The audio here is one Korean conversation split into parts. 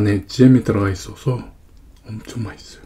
안에 잼이 들어가 있어서 엄청 맛있어요.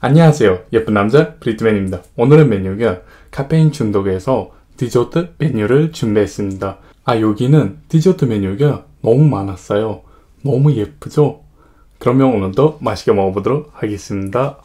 안녕하세요. 예쁜 남자 브리트맨입니다. 오늘의 메뉴가 카페인 중독에서 디저트 메뉴를 준비했습니다. 아, 여기는 디저트 메뉴가 너무 많았어요. 너무 예쁘죠? 그러면 오늘도 맛있게 먹어보도록 하겠습니다.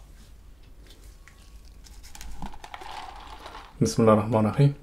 비스밀라흐마니르힘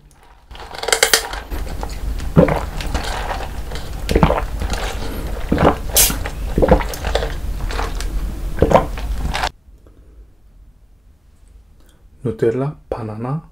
누텔라, 바나나,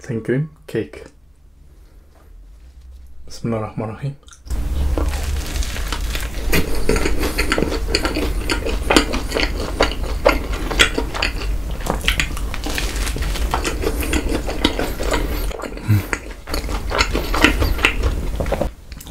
생크림, 케이크 비스밀라흐마니르힘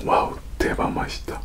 와우 대박 맛있다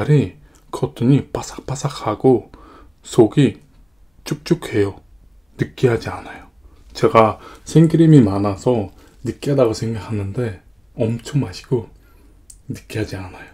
아 와플이 겉은이 바삭바삭하고 속이 쭉쭉해요. 느끼하지 않아요. 제가 생크림이 많아서 느끼하다고 생각하는데 엄청 맛있고 느끼하지 않아요.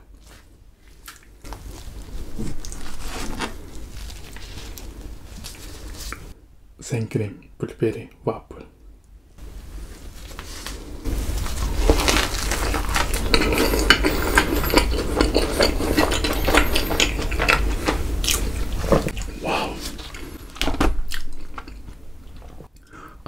생크림 블루베리 와플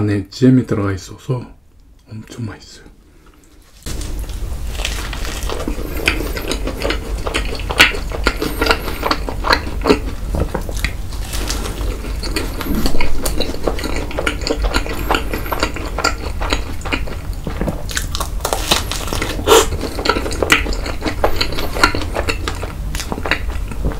안에 잼이 들어가 있어서 엄청 맛있어요.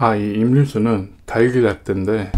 아, 이 임류수는 달걀 라떼인데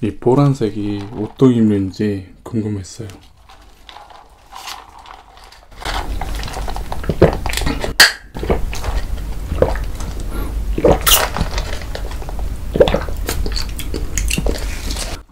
이 보란색이 어떤 임류인지 궁금했어요.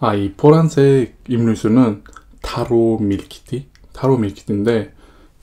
아, 이 보란색 임류수는 타로 밀키티? 타로 밀키티인데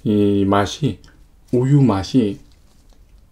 이 맛이 우유 맛이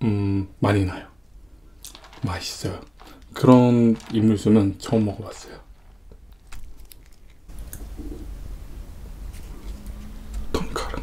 음, 많이 나요. 맛있어요. 그런 임류수는 처음 먹어봤어요. 톤카르.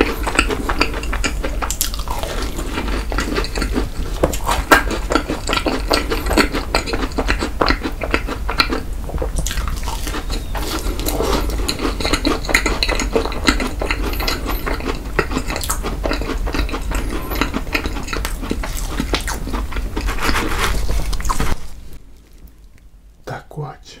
타코와즈.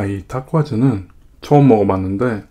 아, 이 타코와즈는 처음 먹어봤는데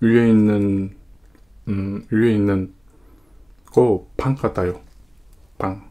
위에 있는 음, 위에 있는 거빵 같아요. 빵.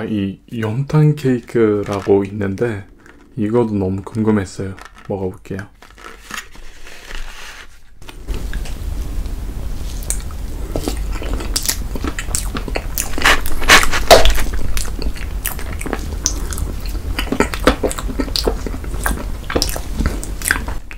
아, 이 연탄 케이크라고 있는데 이것도 너무 궁금했어요. 먹어볼게요.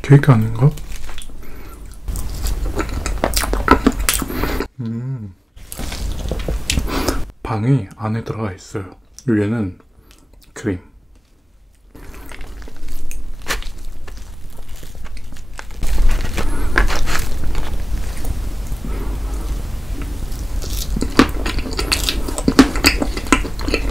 케이크 아닌가? 음. 빵이 안에 들어가 있어요. 위에는 크림.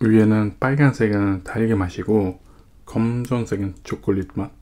위에는 빨간색은 달걀 맛이고 검정색은 초콜릿 맛.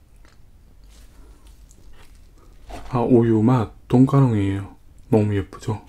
아, 우유 맛 돈가롱이에요. 너무 예쁘죠?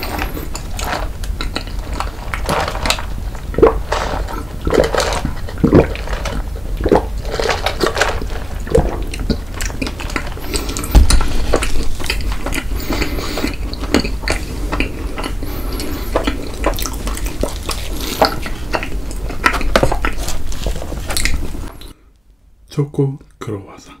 초코 크로와상.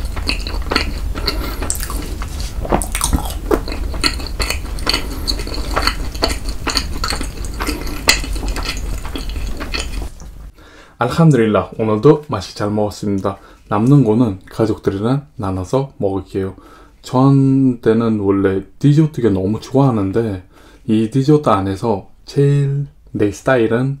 알함드릴라 오늘도 맛이 잘 먹었습니다. 남는 거는 가족들이랑 나눠서 먹을게요. 저한테는 원래 디저트가 너무 좋아하는데 이 디저트 안에서 제일 내 스타일은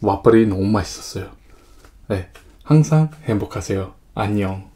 와플이 너무 맛있었어요. 네, 항상 행복하세요. 안녕.